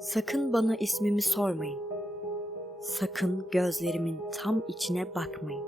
Sakın bana ismimi sormayın. Sakın gözlerimin tam içine bakmayın.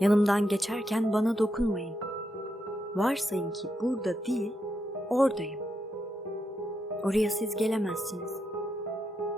Yanımdan geçerken bana dokunmayın. Varsayın ki burada değil, oradayım. Oraya siz gelemezsiniz.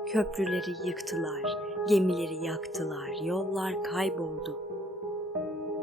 Köprüleri yıktılar, gemileri yaktılar, yollar kayboldu.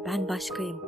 Ben başkayım.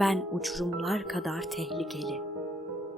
Ben uçurumlar kadar tehlikeli,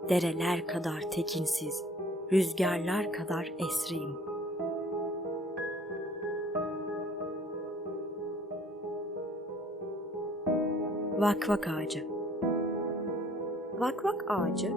dereler kadar tekinsiz, rüzgarlar kadar esriyim. Vakvak ağacı Vakvak ağacı,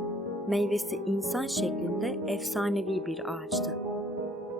meyvesi insan şeklinde efsanevi bir ağaçtı.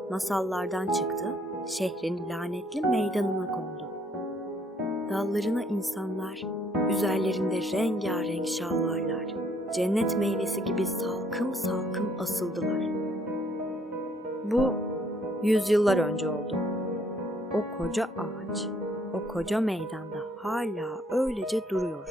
Masallardan çıktı, şehrin lanetli meydanına kondu. Dallarına insanlar, üzerlerinde rengarenk şalvarlar, cennet meyvesi gibi salkım salkım asıldılar. Bu yüzyıllar önce oldu. O koca ağaç, o koca meydanda hala öylece duruyor.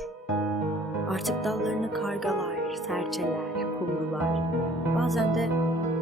Artık dallarına kargalar, serçeler, kumrular, bazen de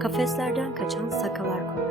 kafeslerden kaçan sakalar koyar.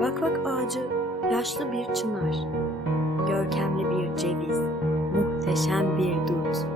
Vakvak ağacı yaşlı bir çınar, görkemli bir ceviz, muhteşem bir dut,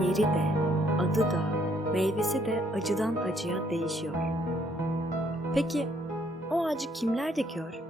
yeri de, adı da, meyvesi de acıdan acıya değişiyor. Peki o ağacı kimler dikiyor?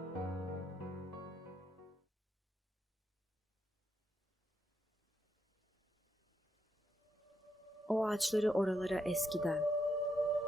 O ağaçları oralara eskiden,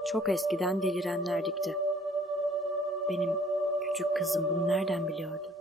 çok eskiden delirenler dikti. Benim küçük kızım bunu nereden biliyordu?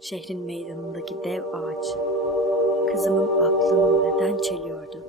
Şehrin meydanındaki dev ağaç, kızımın aklını neden çeliyordu?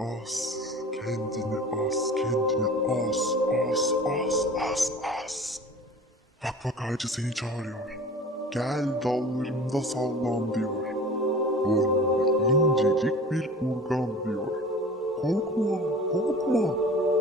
As, kendini as, kendini as, as, as, as, as. Bak bak ağacı seni çağırıyor. Gel dallarımda sallan diyor. Boynunda incecik bir urgan diyor. Korkma, korkma,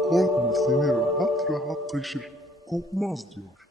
korkma seni rahat rahat taşır. Kopmaz diyor.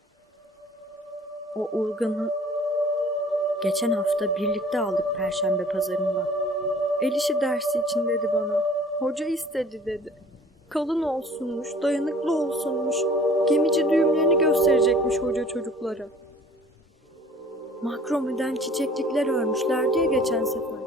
O urganı geçen hafta birlikte aldık perşembe pazarından. El işi dersi için dedi bana. Hoca istedi dedi. Kalın olsunmuş, dayanıklı olsunmuş. Gemici düğümlerini gösterecekmiş hoca çocuklara. Makromeden çiçeklikler örmüşler diye geçen sefer.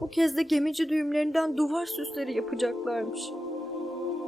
Bu kez de gemici düğümlerinden duvar süsleri yapacaklarmış.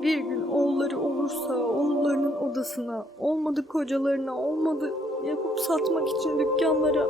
Bir gün oğulları olursa oğullarının odasına, olmadı kocalarına, olmadı yapıp satmak için dükkanlara.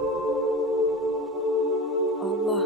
Allah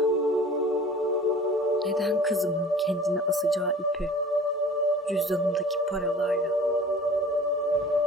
neden kızımın kendine asacağı ipi cüzdanımdaki paralarla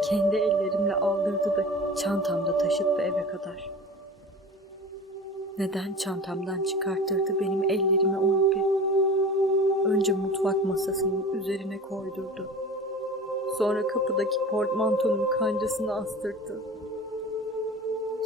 kendi ellerimle aldırdı da çantamda taşıttı eve kadar. Neden çantamdan çıkarttırdı benim ellerime o ipi? Önce mutfak masasının üzerine koydurdu. Sonra kapıdaki portmantonun kancasını astırdı.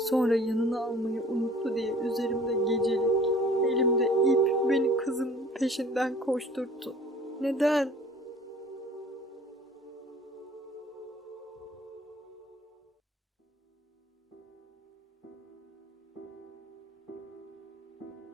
Sonra yanına almayı unuttu diye üzerimde gecelik, elimde ip beni kızımın peşinden koşturttu. Neden?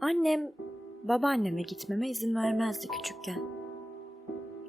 Annem babaanneme gitmeme izin vermezdi küçükken.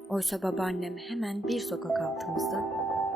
Oysa babaannem hemen bir sokak altımızda,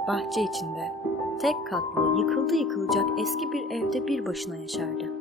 bahçe içinde, tek katlı, yıkıldı yıkılacak eski bir evde bir başına yaşardı.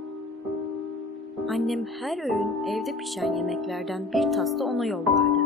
Annem her öğün evde pişen yemeklerden bir tas da ona yollardı.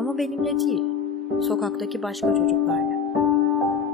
Ama benimle değil, sokaktaki başka çocuklarla.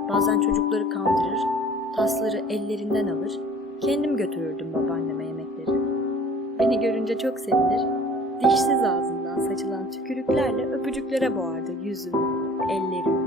Bazen çocukları kandırır, tasları ellerinden alır, kendim götürürdüm babaanneme yemekleri. Beni görünce çok sevinir, dişsiz ağzından saçılan tükürüklerle öpücüklere boğardı yüzümü, ellerimi.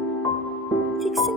Tiksinirdim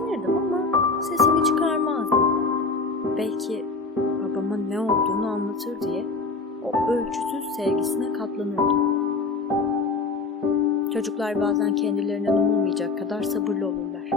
Belki babama ne olduğunu anlatır diye o ölçüsüz sevgisine katlanırdım. Çocuklar bazen kendilerinden umulmayacak kadar sabırlı olurlar.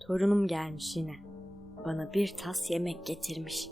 Torunum gelmiş yine. Bana bir tas yemek getirmiş.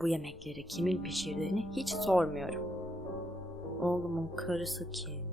Bu yemekleri kimin pişirdiğini hiç sormuyorum. Oğlumun karısı kim?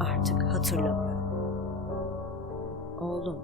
Artık hatırlamıyorum. Oğlum.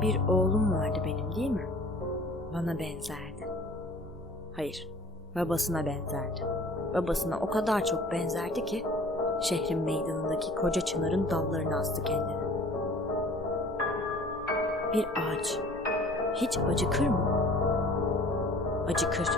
Bir oğlum vardı benim değil mi? bana benzerdi. Hayır, babasına benzerdi. Babasına o kadar çok benzerdi ki şehrin meydanındaki koca çınarın dallarına astı kendini. Bir ağaç hiç acıkır mı? Acıkır.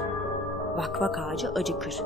Vakvak ağacı acıkır.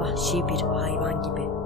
Vahşi bir hayvan gibi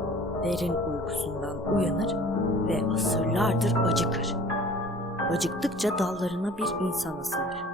derin uykusundan uyanır ve asırlardır acıkır. Acıktıkça dallarına bir insan asılır.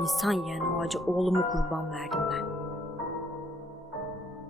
İnsan yiyen o ağaca oğlumu kurban verdim ben.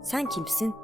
Sen kimsin?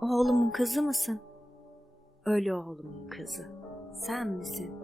Oğlumun kızı mısın? Ölü oğlumun kızı. Sen misin?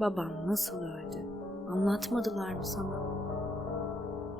Baban nasıl öldü? Anlatmadılar mı sana?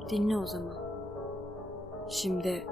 Dinle o zaman. Şimdi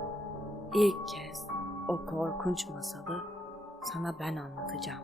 ilk kez o korkunç masalı sana ben anlatacağım.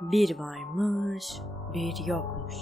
Bir varmış, bir yokmuş.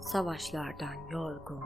Savaşlardan yorgun,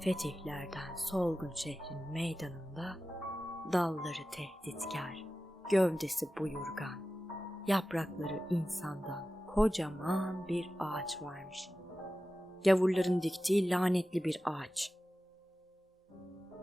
fetihlerden solgun şehrin meydanında dalları tehditkar, gövdesi buyurgan, yaprakları insandan kocaman bir ağaç varmış. Gavurların diktiği lanetli bir ağaç.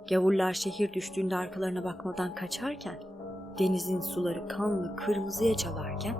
Gavurlar şehir düştüğünde arkalarına bakmadan kaçarken, denizin suları kanlı kırmızıya çalarken,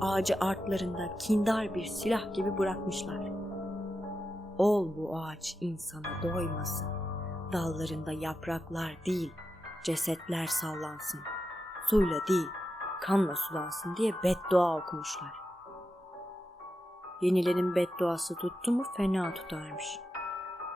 ağacı artlarında kindar bir silah gibi bırakmışlar. Ol bu ağaç insana doymasın, dallarında yapraklar değil, cesetler sallansın, suyla değil, kanla sulansın diye beddua okumuşlar. Yenilerin bedduası tuttu mu fena tutarmış.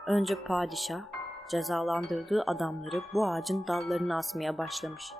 Önce padişah cezalandırdığı adamları bu ağacın dallarına asmaya başlamış.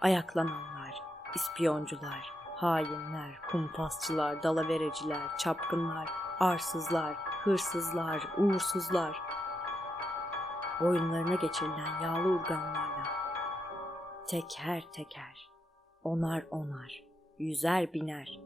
Ayaklananlar, ispiyoncular, hainler, kumpasçılar, dalavereciler, çapkınlar, arsızlar, hırsızlar, uğursuzlar. Boyunlarına geçirilen yağlı urganlarla teker teker, onar onar, yüzer biner,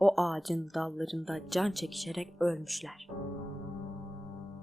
o ağacın dallarında can çekişerek ölmüşler.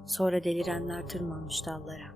Sonra delirenler tırmanmış dallara.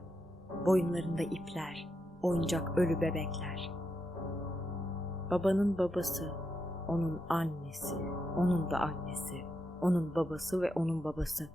Boyunlarında ipler, oyuncak ölü bebekler. Babanın babası, onun annesi, onun da annesi, onun babası ve onun babası.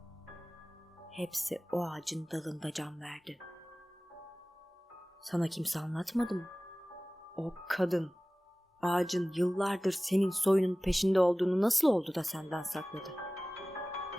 Hepsi o ağacın dalında can verdi. Sana kimse anlatmadı mı? O kadın ağacın yıllardır senin soyunun peşinde olduğunu nasıl oldu da senden sakladı?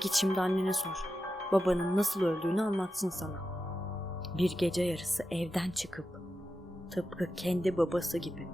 Git şimdi annene sor. Babanın nasıl öldüğünü anlatsın sana. Bir gece yarısı evden çıkıp tıpkı kendi babası gibi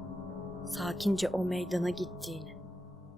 sakince o meydana gittiğini,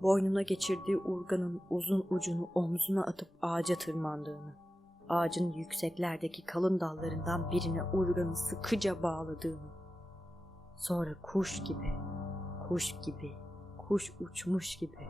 boynuna geçirdiği urganın uzun ucunu omzuna atıp ağaca tırmandığını, ağacın yükseklerdeki kalın dallarından birine urganı sıkıca bağladığını, sonra kuş gibi kuş gibi, kuş uçmuş gibi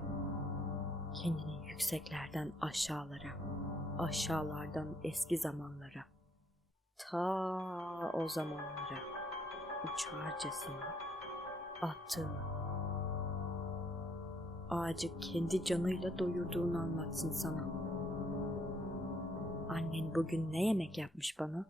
kendini yükseklerden aşağılara, aşağılardan eski zamanlara, ta o zamanlara uçarcasına attığını, ağacı kendi canıyla doyurduğunu anlatsın sana. Annen bugün ne yemek yapmış bana?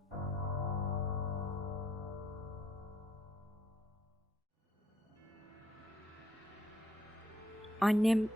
Annem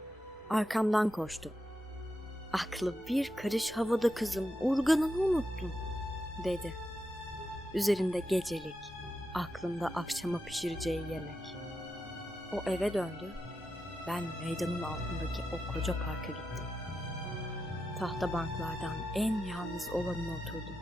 arkamdan koştu. Aklı bir karış havada kızım, urganını unuttun, dedi. Üzerinde gecelik, aklında akşama pişireceği yemek. O eve döndü, ben meydanın altındaki o koca parka gittim. Tahta banklardan en yalnız olanına oturdum.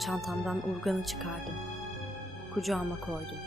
Çantamdan urganı çıkardım. Kucağıma koydum.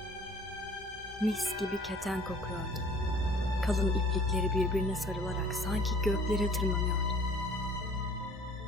Mis gibi keten kokuyordu. Kalın iplikleri birbirine sarılarak sanki göklere tırmanıyordu.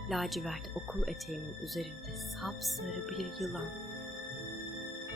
Lacivert okul eteğimin üzerinde sapsarı bir yılan.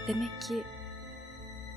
Demek ki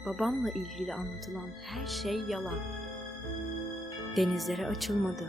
babamla ilgili anlatılan her şey yalan. Denizlere açılmadı,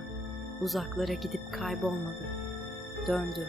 uzaklara gidip kaybolmadı. Döndüm,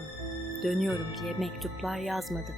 dönüyorum diye mektuplar yazmadı.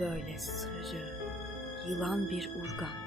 Böyle sırrı, yılan bir urgan.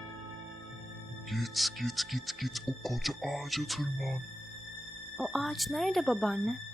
Git git git git o koca ağaca tırman. O ağaç nerede babaanne?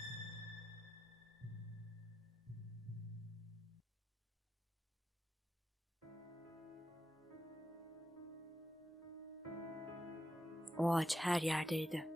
O ağaç her yerdeydi.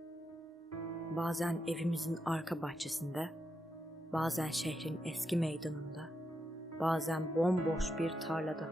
Bazen evimizin arka bahçesinde, bazen şehrin eski meydanında, bazen bomboş bir tarlada.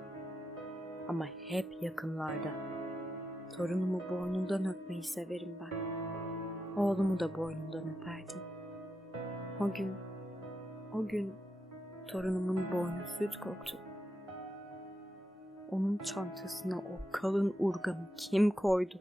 Ama hep yakınlarda. Torunumu boynundan öpmeyi severim ben. Oğlumu da boynundan öperdim. O gün, o gün torunumun boynu süt koktu. Onun çantasına o kalın urganı kim koydu?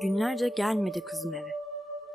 Günlerce gelmedi kızım eve.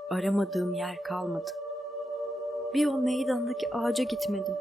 Aramadığım yer kalmadı. Bir o meydandaki ağaca gitmedim.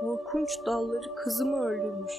Korkunç dalları kızımı öldürmüş.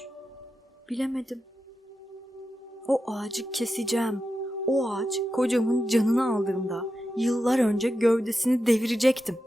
Bilemedim. O ağacı keseceğim. O ağaç kocamın canını aldığında yıllar önce gövdesini devirecektim.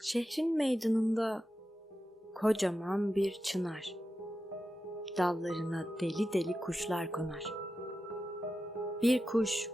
Şehrin meydanında kocaman bir çınar. Dallarına deli deli kuşlar konar. Bir kuş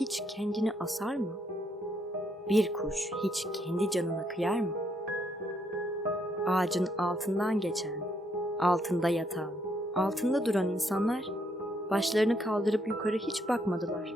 hiç kendini asar mı? Bir kuş hiç kendi canına kıyar mı? Ağacın altından geçen, altında yatan, altında duran insanlar başlarını kaldırıp yukarı hiç bakmadılar.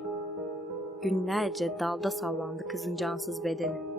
Günlerce dalda sallandı kızın cansız bedeni.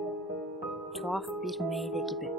Tuhaf bir meyve gibi.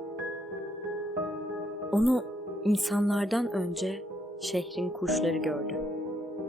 Onu insanlardan önce şehrin kuşları gördü.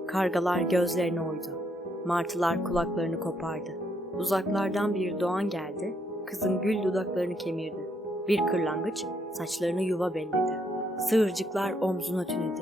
Kargalar gözlerini oydu. Martılar kulaklarını kopardı. Uzaklardan bir doğan geldi, kızın gül dudaklarını kemirdi. Bir kırlangıç saçlarını yuva belledi. Sığırcıklar omzuna tünedi.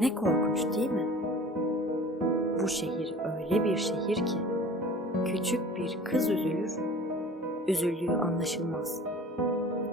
Ne korkunç değil mi? Bu şehir öyle bir şehir ki küçük bir kız üzülür, üzüldüğü anlaşılmaz.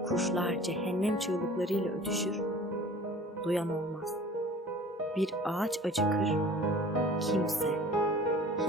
Kuşlar cehennem çığlıklarıyla ötüşür, duyan olmaz. Bir ağaç acıkır, kimse,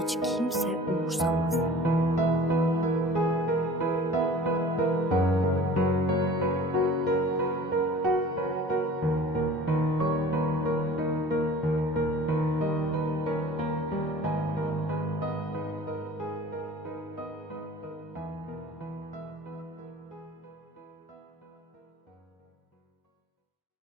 hiç kimse umursamaz.